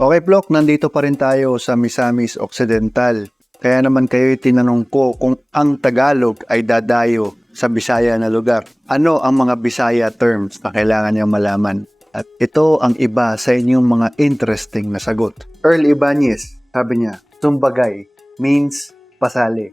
Okay, Plok, nandito pa rin tayo sa Misamis Occidental. Kaya naman kayo tinanong ko kung ang Tagalog ay dadayo sa Bisaya na lugar. Ano ang mga Bisaya terms na kailangan niyang malaman? At ito ang iba sa inyong mga interesting na sagot. Earl Ibanez, sabi niya, Sumbagay means pasali.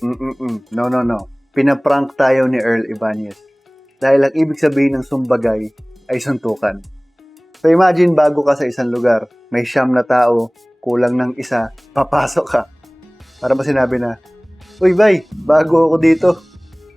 Mm-mm-mm. No, no, no. Pinaprank tayo ni Earl Ibanez. Dahil ang ibig sabihin ng sumbagay ay suntukan. So imagine bago ka sa isang lugar, may siyam na tao, kulang ng isa, papasok ka. Para ba sinabi na, Uy, bay, bago ako dito,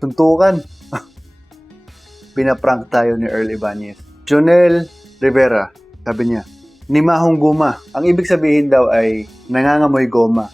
suntukan. Pinaprank tayo ni Earl Ibanez. Jonel Rivera, sabi niya, Nimahong guma. Ang ibig sabihin daw ay nangangamoy goma.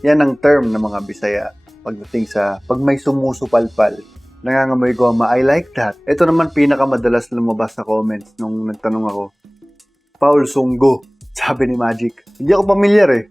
Yan ang term ng mga Bisaya pagdating sa pag may sumusupalpal. Nangangamoy goma. I like that. Ito naman pinakamadalas lumabas sa comments nung nagtanong ako. Paul Sunggo, sabi ni Magic. Hindi ako familiar eh.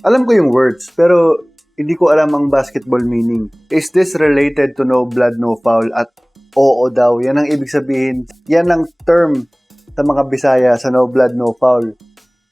Alam ko yung words, pero hindi ko alam ang basketball meaning. Is this related to no blood, no foul? At oo daw. Yan ang ibig sabihin. Yan ang term sa mga Bisaya sa no blood, no foul.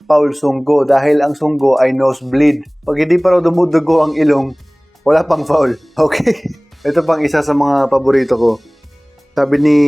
Paul Sunggo dahil ang sunggo ay nosebleed. Pag hindi pa raw dumudugo ang ilong, wala pang foul. Okay? Ito pang isa sa mga paborito ko. Sabi ni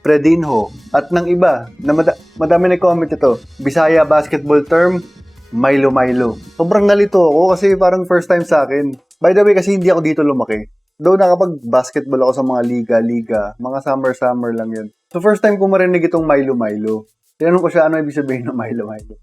Fredinho at ng iba na mada- madami na comment ito. Bisaya basketball term, Milo Milo. Sobrang nalito ako kasi parang first time sa akin. By the way, kasi hindi ako dito lumaki. Though nakapag-basketball ako sa mga liga-liga, mga summer-summer lang yun. So first time ko marinig itong Milo Milo. Tinanong ko siya ano ibig sabihin ng Milo Milo.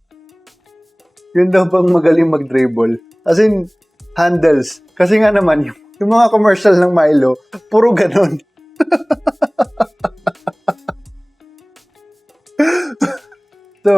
Yun daw bang magaling mag-dribble. As in, handles. Kasi nga naman, yung, yung mga commercial ng Milo, puro ganon. so,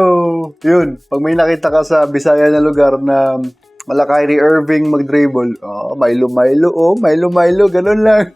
yun. Pag may nakita ka sa Bisaya na lugar na mala Kyrie Irving mag-dribble, oh, Milo Milo, oh, Milo Milo, ganon lang.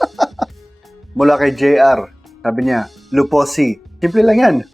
Mula kay JR, sabi niya, Luposi. Simple lang yan.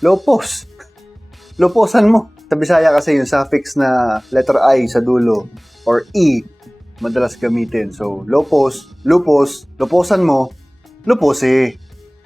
Lopos. Loposan mo. Sa Bisaya kasi yung suffix na letter I sa dulo or E madalas gamitin. So, lopos, lupos, loposan mo, luposi.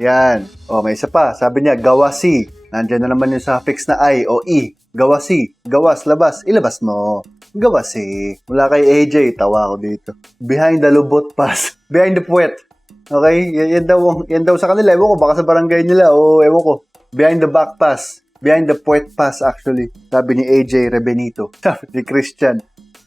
Yan. O, may isa pa. Sabi niya, gawasi. Nandiyan na naman yung suffix na I o E. Gawasi. Gawas, labas. Ilabas mo. Gawasi. Mula kay AJ, tawa ako dito. Behind the lubot pass. Behind the puwet. Okay? Yan, yan, daw, yan daw sa kanila. Ewan ko, baka sa barangay nila. O, ewan ko. Behind the back pass. Behind the puwet pass, actually. Sabi ni AJ Rebenito. Sabi ni Christian.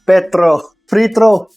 Petro. Free throw.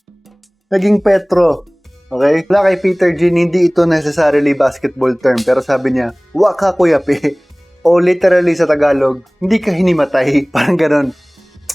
Naging Petro. Okay? Wala kay Peter Jean, hindi ito necessarily basketball term. Pero sabi niya, waka kuyapi. O literally sa Tagalog, hindi ka hinimatay. Parang ganon.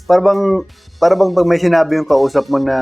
Para bang, para bang pag may sinabi yung kausap mo na,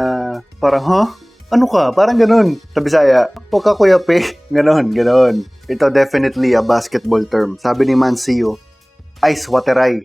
parang, huh? Ano ka? Parang ganon. Sa Bisaya, waka kuyapi. Ganon, ganon. Ito definitely a basketball term. Sabi ni Mancio, ice wateray.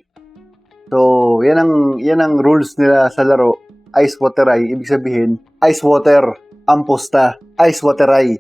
So, yan ang, yan ang rules nila sa laro. Ice wateray. Ibig sabihin, ice water ang pusta, ice wateray.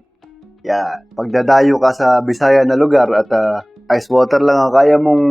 Yan. Pagdadayo ka sa Bisaya na lugar at ah, ice water lang ang kaya mong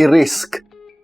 i-risk.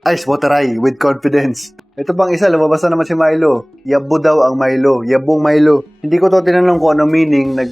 Ice wateray with confidence. Ito pang isa, lumabas na naman si Milo. Yabo daw ang Milo. Yabong Milo. Hindi ko to tinanong kung ano meaning. Nag,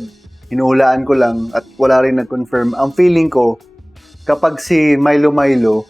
hinuhulaan ko lang at wala rin nag-confirm. Ang feeling ko, kapag si Milo Milo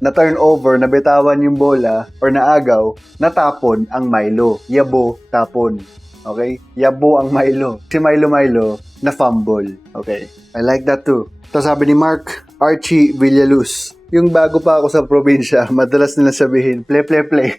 na turn over, nabitawan yung bola or naagaw, natapon ang Milo. Yabo, tapon. Okay? Yabo ang Milo. Si Milo Milo na fumble. Okay? I like that too. Ito sabi ni Mark Archie Villaluz. Yung bago pa ako sa probinsya, madalas nila sabihin, play, play, play.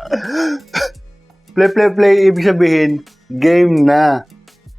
play, play, play, ibig sabihin, game na.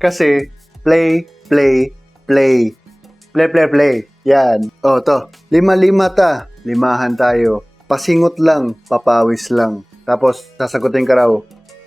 Kasi, play, play, play. Play, play, play. Yan. O, to. Lima-lima ta. Limahan tayo. Pasingot lang, papawis lang. Tapos, sasagutin ka raw.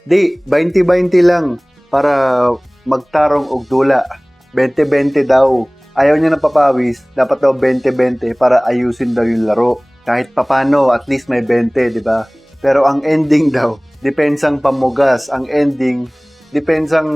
Di, 20-20 lang para magtarong og dula. 20-20 daw. Ayaw niya ng papawis, dapat daw 20-20 para ayusin daw yung laro. Kahit papano, at least may 20, di ba? Pero ang ending daw, depensang pamugas. Ang ending, depensang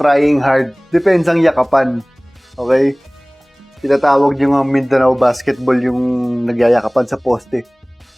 trying hard. Depensang yakapan. Okay? Tinatawag yung mga Mindanao basketball yung nagyayakapan sa poste.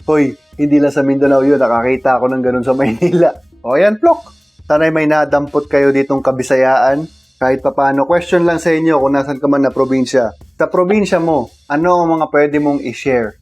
Hoy, hindi lang sa Mindanao yun. Nakakita ako ng ganun sa Maynila. O yan, Plok. Sana'y may nadampot kayo ditong kabisayaan kahit papano, question lang sa inyo kung nasan ka man na probinsya. Sa probinsya mo, ano ang mga pwede mong i-share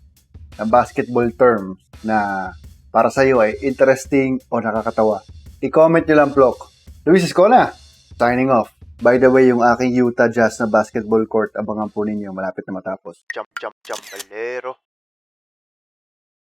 na basketball terms na para sa iyo ay interesting o nakakatawa? I-comment nyo lang, Plok. Luis Escola, signing off. By the way, yung aking Utah Jazz na basketball court, abangan po ninyo, malapit na matapos. Jump, jump, jump, palero.